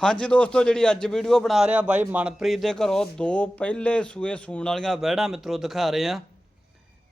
ਹਾਂਜੀ ਦੋਸਤੋ, ਜਿਹੜੀ ਅੱਜ ਵੀਡੀਓ ਬਣਾ ਰਿਹਾ ਬਾਈ ਮਨਪ੍ਰੀਤ ਦੇ ਘਰੋਂ, ਦੋ ਪਹਿਲੇ ਸੂਏ ਸੂਣ ਵਾਲੀਆਂ ਵਹਿੜਾਂ ਮਿੱਤਰੋ ਦਿਖਾ ਰਹੇ ਆ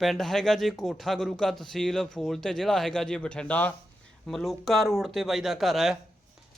ਪਿੰਡ ਹੈਗਾ ਜੀ ਕੋਠਾ ਗੁਰੂ ਕਾ ਤਹਿਸੀਲ ਫੂਲ ਤੇ ਜ਼ਿਲ੍ਹਾ ਹੈਗਾ ਜੀ ਬਠਿੰਡਾ। ਮਲੂਕਾ ਰੋਡ ਤੇ ਬਾਈ ਦਾ ਘਰ ਹੈ।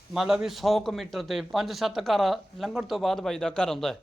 ਮੰਨ ਲਓ ਵੀ 100 ਕੁ ਮੀਟਰ ਤੇ 5-7 ਘਰ ਲੰਘਣ ਤੋਂ ਬਾਅਦ ਬਾਈ ਦਾ ਘਰ ਆਉਂਦਾ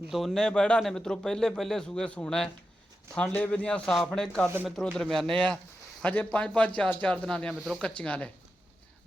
ਦੋਨੇ ਵਹਿੜਾਂ ਨੇ ਮਿੱਤਰੋ ਪਹਿਲੇ ਪਹਿਲੇ ਸੂਏ ਸੂਣਾ ਹੈ। ਵੀ ਦੀਆਂ ਸਾਫ਼ ਨੇ, ਕੱਦ ਮਿੱਤਰੋ ਦਰਮਿਆਨੇ ਆ। ਹਜੇ 5-5 4-4 ਦਿਨਾਂ ਦੀਆਂ ਮਿੱਤਰੋ ਕੱਚੀਆਂ ਨੇ।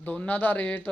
ਦੋਨਾਂ ਦਾ ਰੇਟ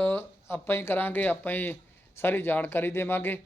ਆਪਾਂ ਹੀ ਕਰਾਂਗੇ ਆਪਾਂ ਹੀ ਸਾਰੀ ਜਾਣਕਾਰੀ ਦੇਵਾਂਗੇ।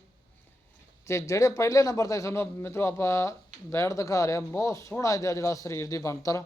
ਤੇ ਜਿਹੜੇ ਪਹਿਲੇ ਨੰਬਰ ਤੇ ਤੁਹਾਨੂੰ ਮਿੱਤਰੋ ਆਪਾਂ ਬੈਡ ਦਿਖਾ ਰਹੇ ਹਾਂ ਬਹੁਤ ਸੋਹਣਾ ਇਹਦਾ ਜਿਹੜਾ ਸਰੀਰ ਦੀ ਬਣਤਰ।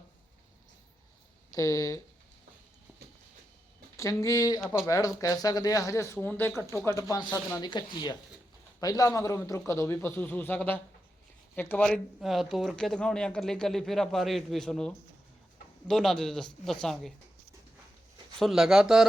ਤੇ ਚੰਗੀ ਆਪਾਂ ਬੈਡ ਕਹਿ ਸਕਦੇ ਆ ਹਜੇ ਸੂਣ ਦੇ ਘੱਟੋ ਘੱਟ 5-7 ਦਿਨਾਂ ਦੀ ਕੱਚੀ ਆ। ਪਹਿਲਾ ਮਗਰੋਂ ਮਿੱਤਰੋ ਕਦੋਂ ਵੀ ਪਸ਼ੂ ਸੂ ਸਕਦਾ। ਇੱਕ ਵਾਰੀ ਅ, ਤੋੜ ਕੇ ਦਿਖਾਉਣੇ ਆ ਇਕੱਲੀ ਇਕੱਲੀ ਫਿਰ ਆਪਾਂ ਰੇਟ ਵੀ ਤੁਹਾਨੂੰ ਦੋਨਾਂ ਦੇ ਦੱਸ- ਦੱਸਾਂਗੇ। ਸੋ ਲਗਾਤਾਰ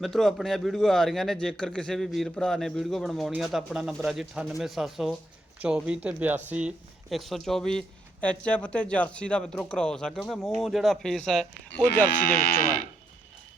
ਮਿੱਤਰੋ ਆਪਣੀਆਂ ਵੀਡੀਓ ਆ ਰਹੀਆਂ ਨੇ। ਜੇਕਰ ਕਿਸੇ ਵੀ ਵੀਰ ਭਰਾ ਨੇ ਵੀਡੀਓ ਬਣਵਾਉਣੀ ਆ, ਤਾਂ ਆਪਣਾ ਨੰਬਰ ਆ ਜੀ 98724 ਤੇ 82 124 ਐਚਐਫ ਤੇ ਜਰਸੀ ਦਾ ਮਿੱਤਰੋ ਕ੍ਰੋਸ ਆ, ਕਿਉਂਕਿ ਮੂੰਹ ਜਿਹੜਾ ਫੇਸ ਹੈ, ਉਹ ਜਰਸੀ ਦੇ ਵਿੱਚੋਂ ਹੈ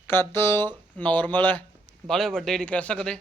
ਕੱਦ ਨਾਰਮਲ ਹੈ, ਬਾਹਲੇ ਵੱਡੇ ਨਹੀਂ ਕਹਿ ਸਕਦੇ।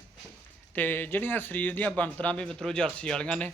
ਤੇ ਜਿਹੜੀਆਂ ਸਰੀਰ ਦੀਆਂ ਬਣਤਰਾਂ ਵੀ ਮਿੱਤਰੋ ਜਰਸੀ ਵਾਲੀਆਂ ਨੇ,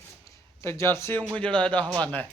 ਤੇ ਜਰਸੀ ਵਾਂਗੂ ਜਿਹੜਾ ਇਹਦਾ ਹਵਾਨਾ ਹੈ।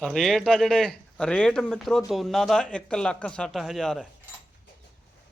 ਰੇਟ ਆ ਜਿਹੜੇ ਰੇਟ ਮਿੱਤਰੋ ਦੋਨਾਂ ਦਾ 1 ਲੱਖ 60 ਹਜ਼ਾਰ ਹੈ।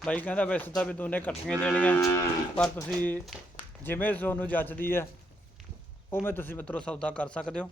ਬਾਈ ਕਹਿੰਦਾ ਵੈਸੇ ਤਾਂ ਵੀ ਦੋਨੇ ਇਕੱਠੀਆਂ ਦੇਣੀਆਂ, ਪਰ ਤੁਸੀਂ ਜਿਵੇਂ ਤੁਹਾਨੂੰ ਜੱਜਦੀ ਹੈ, ਉਵੇਂ ਤੁਸੀਂ ਮਿੱਤਰੋ ਸੌਦਾ ਕਰ ਸਕਦੇ ਹੋ।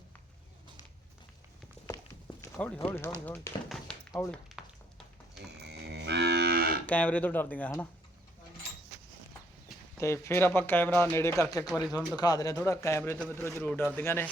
ਹੌਲੀ ਹੌਲੀ ਹੌਲੀ ਹੌਲੀ ਹੌਲੀ। ਕੈਮਰੇ ਤੋਂ ਡਰਦੀਆਂ, ਹਨਾ? ਤੇ ਫਿਰ ਆਪਾਂ ਕੈਮਰਾ ਨੇੜੇ ਕਰਕੇ ਇੱਕ ਵਾਰੀ ਤੁਹਾਨੂੰ ਦਿਖਾ ਦੇ ਰਹੇ ਥੋੜਾ ਕੈਮਰੇ ਤੋਂ ਮਿੱਤਰੋ ਜ਼ਰੂਰ ਡਰਦੀਆਂ ਨੇ।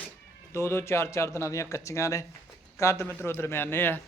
ਦੋ ਦੋ, ਚਾਰ ਚਾਰ ਦਿਨਾਂ ਦੀਆਂ ਕੱਚੀਆਂ ਨੇ। ਕੱਦ ਮਿੱਤਰੋ ਦਰਮਿਆਨੇ ਆ।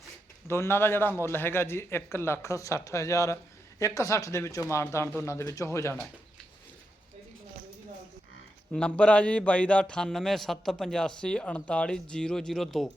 ਦੋਨਾਂ ਦਾ ਜਿਹੜਾ ਮੁੱਲ ਹੈਗਾ ਜੀ 1 ਲੱਖ 60 ਹਜ਼ਾਰ 160 ਦੇ ਵਿੱਚੋਂ ਮਾਨਦਾਨ ਦੋਨਾਂ ਦੇ ਵਿੱਚੋਂ ਹੋ ਜਾਣਾ ਨੰਬਰ ਆ ਜੀ ਬਾਈ ਦਾ 9875849002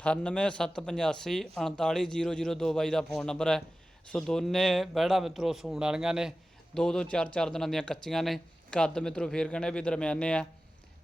9875849002 ਬਾਈ ਦਾ ਫੋਨ ਨੰਬਰ ਹੈ। ਸੋ ਦੋਨੇ ਬਹਿੜਾ ਮਿੱਤਰੋ ਸੂਣ ਵਾਲੀਆਂ ਨੇ। ਦੋ ਦੋ ਚਾਰ ਚਾਰ ਦਿਨਾਂ ਦੀਆਂ ਕੱਚੀਆਂ ਨੇ। ਕੱਦ ਮਿੱਤਰੋ ਫੇਰ ਕਹਿੰਦੇ ਵੀ ਦਰਮਿਆਨੇ ਆ।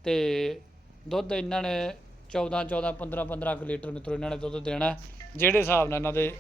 ਤੇ ਦੁੱਧ ਇਹਨਾਂ ਨੇ 14 14 15 15 ਕੁ ਲੀਟਰ ਮਿੱਤਰੋ ਇਹਨਾਂ ਨੇ ਦੁੱਧ ਦੇਣਾ ਜਿਹੜੇ ਹਿਸਾਬ ਨਾਲ ਇਹਨਾਂ ਦੇ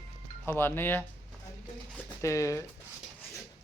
ਹਵਾਨੇ ਆ ਤੇ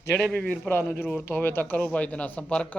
ਜਿਹੜੇ ਵੀ ਵੀਰ ਭਰਾ ਨੂੰ ਜ਼ਰੂਰਤ ਹੋਵੇ ਤਾਂ ਕਰੋ ਬਾਈ ਦੇ ਨਾਲ ਸੰਪਰਕ।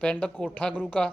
ਪਿੰਡ ਕੋਠਾ ਗੁਰੂ ਕਾ,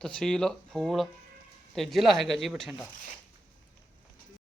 ਤਹਿਸੀਲ ਫੂਲ ਤੇ ਜ਼ਿਲ੍ਹਾ ਹੈਗਾ ਜੀ ਬਠਿੰਡਾ।